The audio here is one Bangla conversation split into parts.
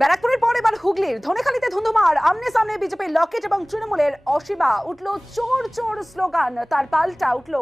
ব্যারাকপুরের পর এবার হুগলির ধনেখালিতে ধুন্ধুমার আমনে সামনে বিজেপির লকেট এবং তৃণমূলের অসীমা। উঠল চোর চোর স্লোগান, তার পাল্টা উঠল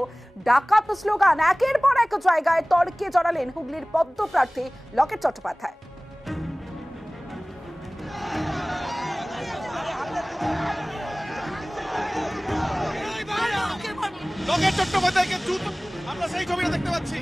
ডাকাত স্লোগান। একের পর এক জায়গায় তর্কে জড়ালেন হুগলির পদ্ম প্রার্থী লকেট চট্টোপাধ্যায়। আমরা সেই ছবিটা দেখতে পাচ্ছি।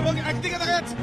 এবং একদিকে দেখা যাচ্ছে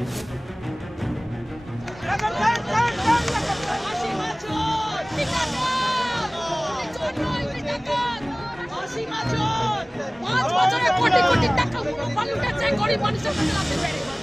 পাঁচ বছরে কোটি কোটি টাকা পালুটেছে গরিব মানুষের কাছে পেরে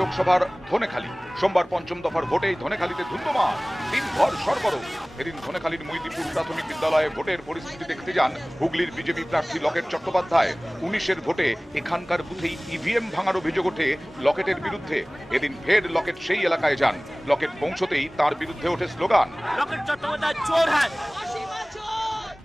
লোকসভার ধনেখালি। সোমবার পঞ্চম দফার ভোটেই ধনেখালিতে ধুন্দুমার। দিনভর সরগরম এদিন ধনেখালির মৈদিপুর প্রাথমিক বিদ্যালয়ে ভোটের পরিস্থিতি দেখতে যান হুগলির বিজেপি প্রার্থী লকেট চট্টোপাধ্যায়। উনিশের ভোটে এখানকার বুথেই ইভিএম ভাঙার অভিযোগ ওঠে লকেটের বিরুদ্ধে। এদিন ফের লকেট সেই এলাকায় যান। লকেট পৌঁছতেই তার বিরুদ্ধে ওঠে স্লোগান। লকেট চট্টোপাধ্যায় হ্যাঁ।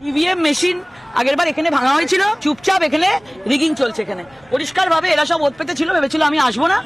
ইভিএম মেশিন আগেরবার এখানে ভাঙা হয়েছিল। চুপচাপ এখানে রিগিং চলছে এখানে। পরিষ্কার ভাবে এরা সব ওত পেতে ছিল, ভেবেছিল আমি আসব না।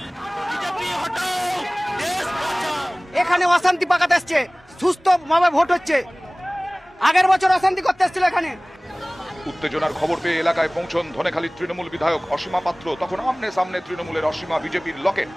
এখানে অশান্তি পাকাতে আসছে সুস্থ ভাবে ভোট হচ্ছে। আগের বছর অশান্তি করতে এসেছিল এখানে। উত্তেজনার খবর পেয়ে এলাকায় পৌঁছন ধনেখালির তৃণমূল বিধায়ক অসীমা পাত্র তখন আমনে সামনে তৃণমূলের অসীমা বিজেপির লকেট।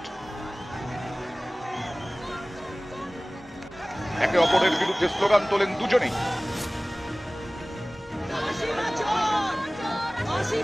একে অপরের বিরুদ্ধে স্লোগান তোলেন দুজনেই।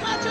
পাঁচ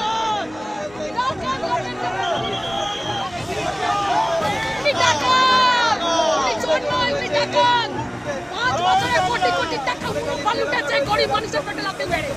পালুটেছে গরিব মানুষের পেটে লাভতে পেরে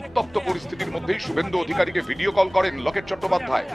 উত্তপ্ত পরিস্থিতির মধ্যেই শুভেন্দু অধিকারীকে ভিডিও কল করেন লকেট চট্টোপাধ্যায়।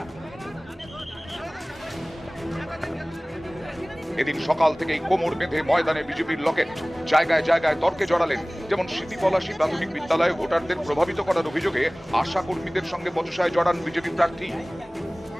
এদিন সকাল থেকেই কোমর বেঁধে ময়দানে বিজেপির লকেট জায়গায় জায়গায় তর্কে জড়ালেন, যেমন স্মৃতিপলাশী প্রাথমিক বিদ্যালয়ে ভোটারদের প্রভাবিত করার অভিযোগে আশা কর্মীদের সঙ্গে বচসায় জড়ান বিজেপি প্রার্থী।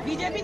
বিজেপি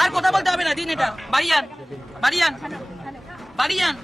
আর কথা বলতে হবে না দিন এটা বাড়িয়ান বাড়িয়ান বাড়িয়ান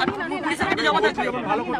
আর পুলিশের কাছে জমা থাকবে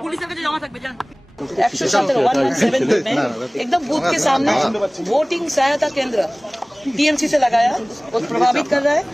পুলিশের কাছে জমা থাকবে যান একশো सत्रह वन वन सेवन में एकदम बूथ के सामने वोटिंग सहायता केंद्र टीएमसी से लगाया वो प्रभावित कर रहा है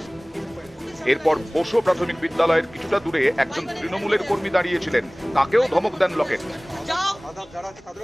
এরপর বসো প্রাথমিক বিদ্যালয়ের কিছুটা দূরে একজন তৃণমূলের কর্মী দাঁড়িয়েছিলেন তাকেও ধমক দেন লকেট যাও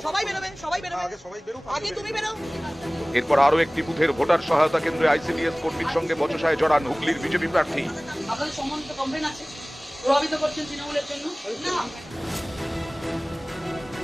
সবাই বেরোবে সবাই বেরোবে আগে তুমি বেরো। এরপর আরও একটি বুথের ভোটার সহায়তা কেন্দ্রে আইসিডিএস কর্মীর সঙ্গে বচসায় জড়ান হুগলির বিজেপি প্রার্থী। আপনাদের সম্বন্ধে কমপ্লেন আছে। প্রভাবিত করছেন তৃণমূলের জন্য? না।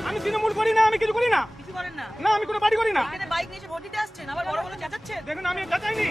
আমি তৃণমূল করি না আমি কিছু করি না। কিছু করেন না। না আমি কোনো বাড়ি করি না। বাইক নিয়ে ভোট দিতে আসছেন আবার বড় বড় চেঁচাচ্ছেন। দেখুন আমি যাচাইনি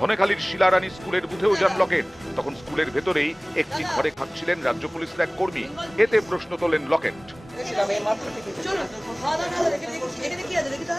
ধনেখালির শিলারানী স্কুলের বুথেও যান লকেট। তখন স্কুলের ভেতরেই একটি ঘরে খাচ্ছিলেন রাজ্য পুলিশের এক কর্মী। এতে প্রশ্ন তোলেন লকেট। চলুন খাওয়া দাওয়া রেখে দেখি এখানে কি আছে দেখি তো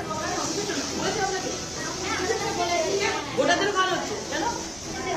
ভোটারদের খাওয়ানো হচ্ছে কেন?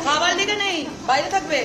খাবার দিকে নেই বাইরে থাকবে?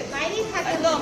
একদম।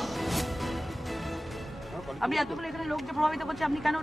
আপনি এতগুলো এখানে লোক যে প্রভাবিত করছে আপনি কেন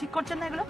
ঠিক করছেন না এগুলো?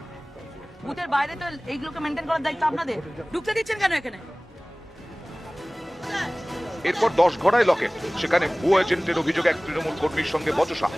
বুথের বাইরে তো এইগুলোকে মেনটেন করার দায়িত্ব আপনাদের। ঢুকতে দিচ্ছেন কেন এখানে? এরপর দশ ঘড়ায় লকেট। সেখানে ভুয়ো এজেন্টের অভিযোগ এক তৃণমূল কর্মীর সঙ্গে বচসা।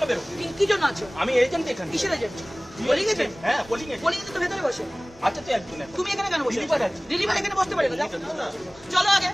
কি- জন্য আছো? আমি এজেন্ট এখানে। কিসের এজেন্ট পোলিং এজেন্ট হ্যাঁ পোলিং এজেন্ট পোলিং তো ভেতরে বসে। আচ্ছা তো একজন তুমি এখানে কেন বসে? এখানে বসতে পারে না চলো আগে।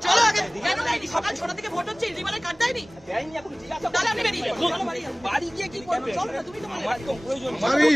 চলো আগে। কেন দেয়নি? সকাল ছটা থেকে ভোট হচ্ছে কার্ড দেয়নি? দেয়নি এখন জিজ্ঞাসা তাহলে আপনি বেরিয়ে যান। বাড়ি গিয়ে কি করবে? চলো না, তুমি তো বললে। আমার তো প্রয়োজন চলো বাড়ি,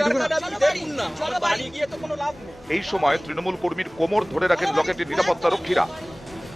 চলো বাড়ি। বাড়ি। গিয়ে তো কোনো লাভ নেই। এই সময় তৃণমূল কর্মীর কোমর ধরে রাখেন লকেটের নিরাপত্তা রক্ষীরা।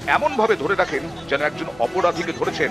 এমন ভাবে ধরে রাখেন যেন একজন অপরাধীকে ধরেছেন।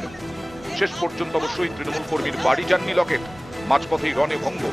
শেষ পর্যন্ত অবশ্যই তৃণমূল কর্মীর বাড়ি যাননি লকেট মাঝপথেই রণে ভঙ্গ।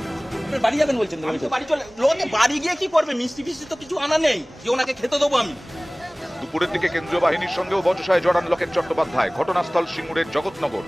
বাড়ি যাবেন বলছেন বাড়ি চলে লোকে বাড়ি গিয়ে কি করবে? মিষ্টি ফিষ্টি তো কিছু আনা নেই। যে ওনাকে খেতে দেবো আমি। দুপুরের দিকে কেন্দ্রীয় বাহিনীর সঙ্গেও বচসায় জড়ান লকেট চট্টোপাধ্যায়। ঘটনাস্থল সিঙ্গুরের জগৎনগর।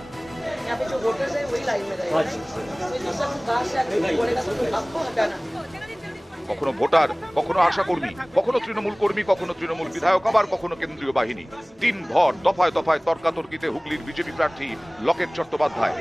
কখনো ভোটার, কখনো আশাকর্মী, কখনো তৃণমূল কর্মী, কখনো তৃণমূল বিধায়ক, আবার কখনো কেন্দ্রীয় বাহিনী। তিন ভর দফায় দফায় তর্কাতর্কিতে হুগলির বিজেপি প্রার্থী লকেট চট্টোপাধ্যায়।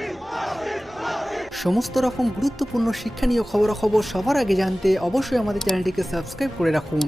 সমস্ত রকম গুরুত্বপূর্ণ শিক্ষা নিয়ে খবরাখবর সবার আগে জানতে অবশ্যই আমাদের চ্যানেলটিকে সাবস্ক্রাইব করে রাখুন।